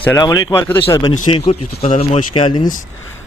Selamünaleyküm arkadaşlar. Ben Hüseyin Kurt. YouTube kanalıma hoş geldiniz.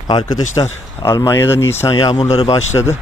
Arkadaşlar Almanya'da Nisan yağmurları başladı.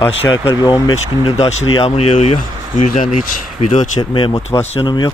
Aşağı yukarı bir 15 gündür de aşırı yağmur yağıyor. Bu yüzden de hiç video çekmeye motivasyonum yok.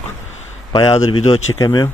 Bayağıdır video çekemiyorum.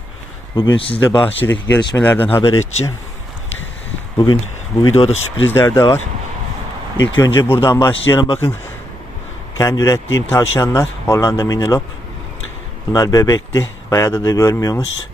Bugün sizde bahçedeki gelişmelerden haber edeceğim. Bugün bu videoda sürprizler de var. İlk önce buradan başlayalım. Bakın kendi ürettiğim tavşanlar. Hollanda Minilop. Bunlar bebekti. Bayağı da, görmüyorsunuz.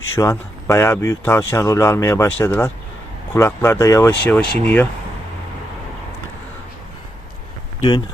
Şu an bayağı büyük tavşan rolü almaya başladılar. Kulaklar da yavaş yavaş iniyor. Dün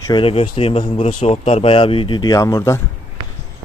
şöyle göstereyim bakın burası otlar bayağı büyüdüydü yağmurdan.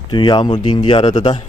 Dün yağmur dindiği arada da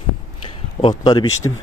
otları biçtim.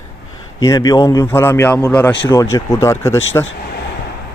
Yine bir 10 gün falan yağmurlar aşırı olacak burada arkadaşlar.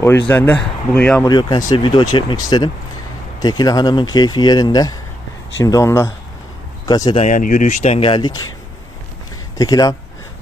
O yüzden de bugün yağmur yokken size video çekmek istedim. Tekila Hanım'ın keyfi yerinde. Şimdi onunla gazeteden yani yürüyüşten geldik. Tekila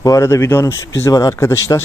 bu arada videonun sürprizi var arkadaşlar.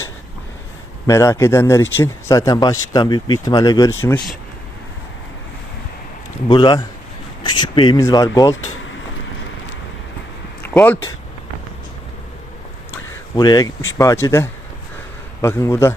Merak edenler için zaten başlıktan büyük bir ihtimalle görürsünüz. Burada küçük beyimiz var Gold. Gold. Buraya gitmiş bahçede. Bakın burada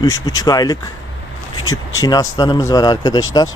3,5 aylık küçük Çin aslanımız var arkadaşlar.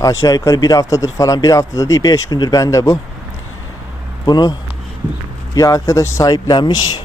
Aşağı yukarı bir haftadır falan bir haftada değil 5 gündür bende bu. Bunu bir arkadaş sahiplenmiş.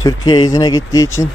Türkiye izine gittiği için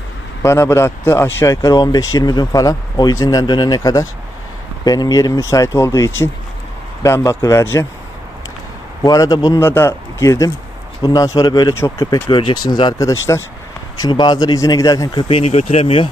bana bıraktı. Aşağı yukarı 15-20 gün falan o izinden dönene kadar. Benim yerim müsait olduğu için ben bakı vereceğim. Bu arada bununla da girdim. Bundan sonra böyle çok köpek göreceksiniz arkadaşlar. Çünkü bazıları izine giderken köpeğini götüremiyor.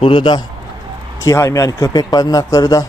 Burada da Tihaym yani köpek barınakları da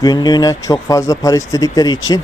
günlüğüne çok fazla para istedikleri için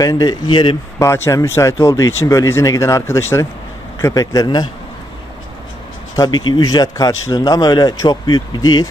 ben de yerim bahçem müsait olduğu için böyle izine giden arkadaşların köpeklerine tabii ki ücret karşılığında ama öyle çok büyük bir değil.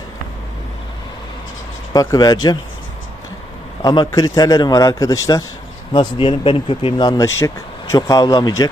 Bakı vereceğim ama kriterlerim var arkadaşlar. Nasıl diyelim benim köpeğimle anlaşacak çok havlamayacak.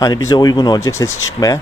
Hani bize uygun olacak sesi çıkmaya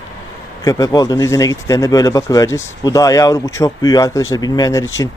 köpek olduğunu izine gittiklerinde böyle bakı vereceğiz bu daha yavru bu çok büyüyor arkadaşlar. Bilmeyenler için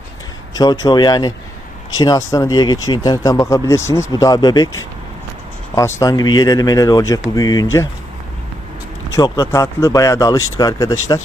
çoğu çoğu yani Çin aslanı diye geçiyor internetten bakabilirsiniz. Bu daha bebek. Aslan gibi yeleli meleli olacak bu büyüyünce. Çok da tatlı bayağı da alıştık arkadaşlar.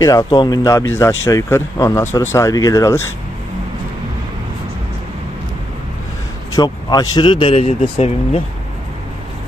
Bir hafta 10 gün daha biz de aşağı yukarı. Ondan sonra sahibi gelir alır. Çok aşırı derecede sevimli.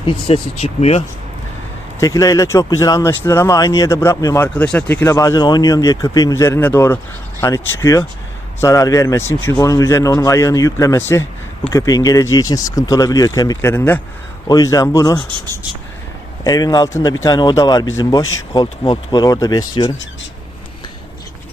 Hiç sesi çıkmıyor. Tekila ile çok güzel anlaştılar ama aynı yerde bırakmıyorum arkadaşlar. Tekila bazen oynuyorum diye köpeğin üzerine doğru hani çıkıyor. Zarar vermesin. Çünkü onun üzerine onun ayağını yüklemesi bu köpeğin geleceği için sıkıntı olabiliyor kemiklerinde. O yüzden bunu evin altında bir tane oda var bizim boş. Koltuk moltuk var orada besliyorum.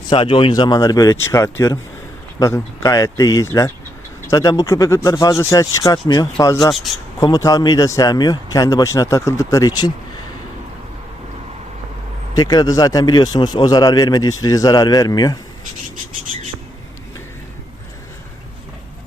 Sadece oyun zamanları böyle çıkartıyorum. Bakın gayet de iyiler. Zaten bu köpek ırkları fazla ses çıkartmıyor. Fazla komut almayı da sevmiyor. Kendi başına takıldıkları için. Tekrar da zaten biliyorsunuz o zarar vermediği sürece zarar vermiyor.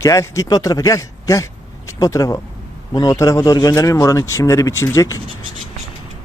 Gel gitme o tarafa gel gel gitme o tarafa. Bunu o tarafa doğru göndermeyeyim oranın çimleri biçilecek.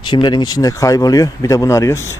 Çimlerin içinde kayboluyor. Bir de bunu arıyoruz.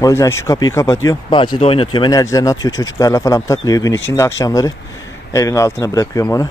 O yüzden şu kapıyı kapatıyor. Bahçede oynatıyorum. Enerjilerini atıyor çocuklarla falan takılıyor gün içinde. Akşamları evin altına bırakıyorum onu.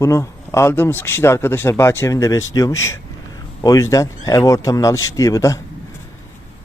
Bunu aldığımız kişi de arkadaşlar bahçe evinde besliyormuş. O yüzden ev ortamına alışık değil bu da.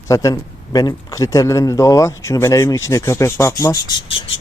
Zaten benim kriterlerimde de o var. Çünkü ben evimin içinde köpek bakmam.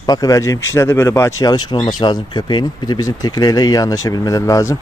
Bakıvereceğim kişiler de böyle bahçeye alışkın olması lazım köpeğinin. Bir de bizim tekileyle iyi anlaşabilmeleri lazım.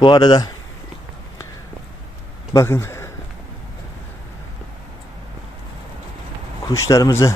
Bu arada bakın kuşlarımızı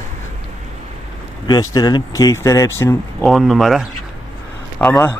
gösterelim. Keyifleri hepsinin 10 numara. Ama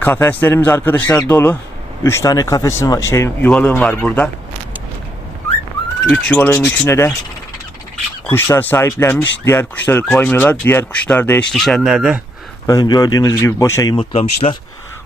kafeslerimiz arkadaşlar dolu. 3 tane kafesim var, şey yuvalığım var burada. 3 yuvalığın üçüne de kuşlar sahiplenmiş. Diğer kuşları koymuyorlar. Diğer kuşlar da eşleşenler de bakın gördüğünüz gibi boşa yumurtlamışlar.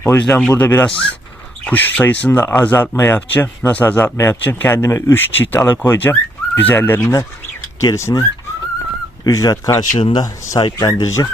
O yüzden burada biraz kuş sayısını da azaltma yapacağım. Nasıl azaltma yapacağım? Kendime 3 çift alakoyacağım. Güzellerinden gerisini ücret karşılığında sahiplendireceğim.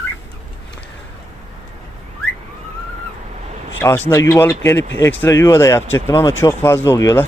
Aslında yuvalık gelip ekstra yuva da yapacaktım ama çok fazla oluyorlar.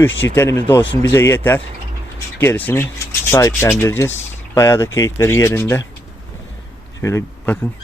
3 çift elimizde olsun bize yeter. Gerisini sahiplendireceğiz. Bayağı da keyifleri yerinde. Şöyle bakın.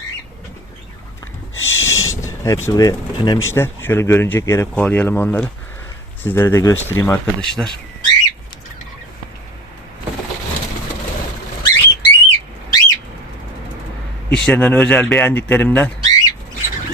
Şşt, hepsi buraya tünemişler. Şöyle görünecek yere kovalayalım onları. Sizlere de göstereyim arkadaşlar. İşlerinden özel beğendiklerimden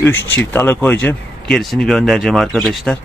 3 çift alakoyacağım. Gerisini göndereceğim arkadaşlar.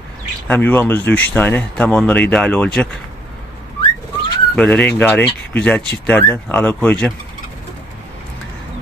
Hem yuvamızda 3 tane. Tam onlara ideal olacak. Böyle rengarenk güzel çiftlerden alakoyacağım.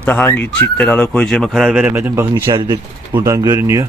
Daha hangi çiftleri alakoyacağıma karar veremedim. Bakın içeride de buradan görünüyor.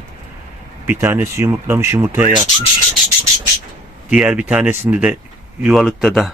Bir tanesi yumurtlamış yumurtaya yatmış. Diğer bir tanesinde de yuvalıkta da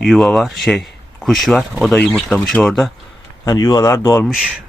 yuva var. Şey kuş var. O da yumurtlamış orada. Hani yuvalar dolmuş.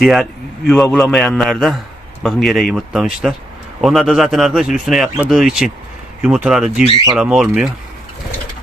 Diğer yuva bulamayanlar da bakın yere yumurtlamışlar. Onlar da zaten arkadaşlar üstüne yapmadığı için yumurtalarda civciv falan olmuyor.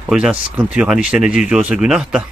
O yüzden sıkıntı yok. Hani işlerine civciv olsa günah da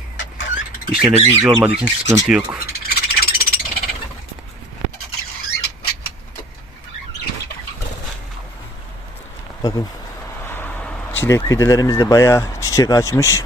işlerine civciv olmadığı için sıkıntı yok. Bakın çilek fidelerimiz de bayağı çiçek açmış.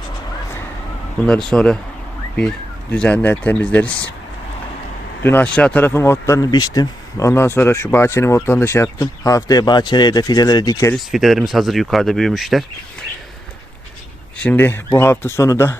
Bunları sonra bir düzenler temizleriz. Dün aşağı tarafın otlarını biçtim. Ondan sonra şu bahçenin otlarını da şey yaptım. Haftaya bahçeye de fideleri dikeriz. Fidelerimiz hazır yukarıda büyümüşler. Şimdi bu hafta sonu da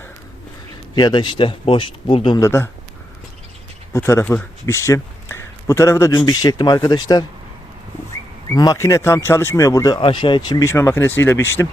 ya da işte boş bulduğumda da bu tarafı biçeceğim. Bu tarafı da dün biçecektim arkadaşlar. Makine tam çalışmıyor burada. Aşağı için biçme makinesiyle biçtim.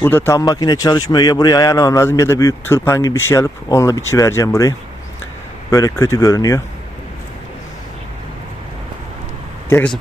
Burada tam makine çalışmıyor. Ya burayı ayarlamam lazım ya da büyük tırpan gibi bir şey alıp onunla biçi vereceğim burayı. Böyle kötü görünüyor. Gel kızım.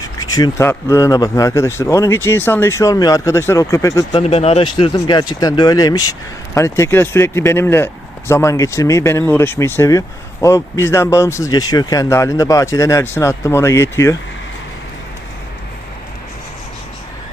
Şu küçüğün tatlılığına bakın arkadaşlar. Onun hiç insanla işi olmuyor arkadaşlar. O köpek ırklarını ben araştırdım. Gerçekten de öyleymiş. Hani tekile sürekli benimle zaman geçirmeyi, benimle uğraşmayı seviyor. O bizden bağımsız yaşıyor kendi halinde. Bahçede enerjisini attım ona yetiyor.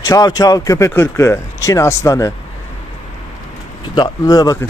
Çav çav köpek ırkı. Çin aslanı. Şu tatlılığa bakın.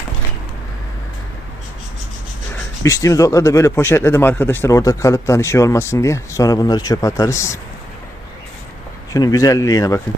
Biçtiğimiz otları da böyle poşetledim arkadaşlar orada kalıp da hani şey olmasın diye. Sonra bunları çöpe atarız. Şunun güzelliğine bakın.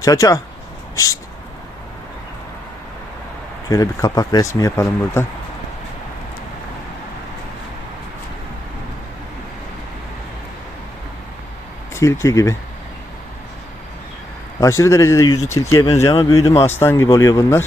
Çaça. Şşt. Şöyle bir kapak resmi yapalım burada. Tilki gibi. Aşırı derecede yüzü tilkiye benziyor ama büyüdü mü aslan gibi oluyor bunlar.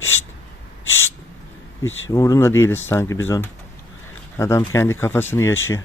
Şşt, şşt. Hiç umurunda değiliz sanki biz onun. Adam kendi kafasını yaşıyor.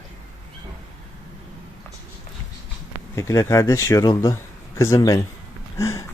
Tekile kardeş yoruldu. Kızım benim.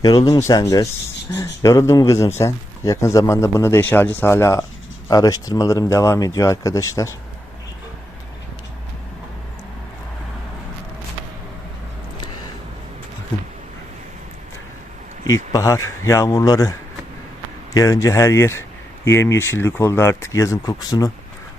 Yoruldun mu sen kız? Yoruldun mu kızım sen? Yakın zamanda bunu da işe. Hala araştırmalarım devam ediyor arkadaşlar. Bakın. İlkbahar yağmurları yağınca her yer yemyeşillik oldu artık yazın kokusunu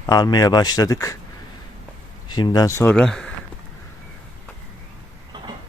almaya başladık. Şimdiden sonra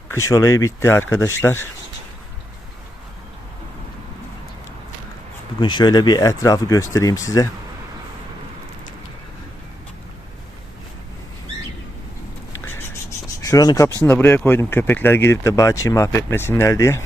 kış olayı bitti arkadaşlar. Bugün şöyle bir etrafı göstereyim size. Şuranın kapısını da buraya koydum köpekler girip de bahçeyi mahvetmesinler diye.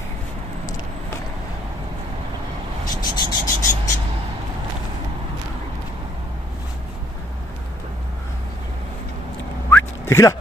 Tekila.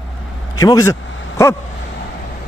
Kim o kızım? Kom.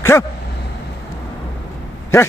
Kom. Gel.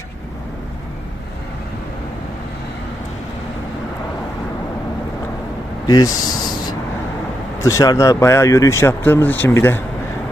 Biz dışarıda bayağı yürüyüş yaptığımız için bir de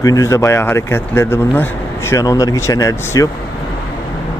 gündüz de bayağı hareketlilerdi bunlar. Şu an onların hiç enerjisi yok.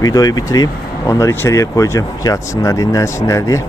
Videoyu bitireyim. Onları içeriye koyacağım. Yatsınlar, dinlensinler diye.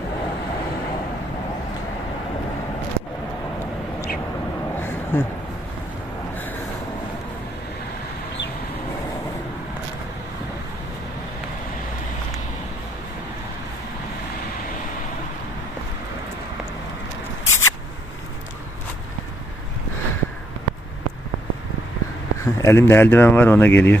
Elimde eldiven var ona geliyor.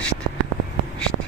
Şşt, şşt.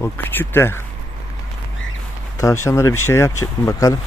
O küçük de tavşanlara bir şey yapacak mı bakalım.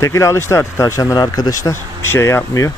Tekil alıştı artık tavşanlar arkadaşlar. Bir şey yapmıyor.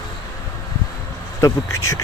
Da bu küçük.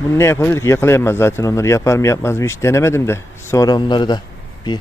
Bu ne yapabilir ki? Yakalayamaz zaten onları. Yapar mı yapmaz mı hiç denemedim de. Sonra onları da bir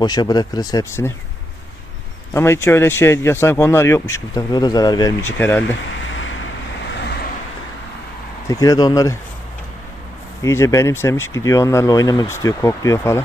boşa bırakırız hepsini. Ama hiç öyle şey ya sanki onlar yokmuş gibi takılıyor. O da zarar vermeyecek herhalde. Tekile de onları iyice benimsemiş gidiyor onlarla oynamak istiyor kokluyor falan.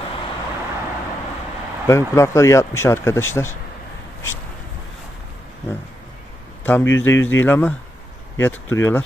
Bakın kulakları yatmış arkadaşlar. Tam yüzde yüz değil ama yatık duruyorlar.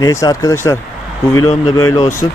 Neyse arkadaşlar bu vlogum da böyle olsun.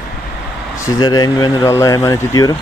Sizlere en güvenilir Allah'a emanet ediyorum.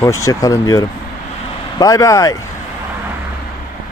Hoşça kalın diyorum. Bay bay.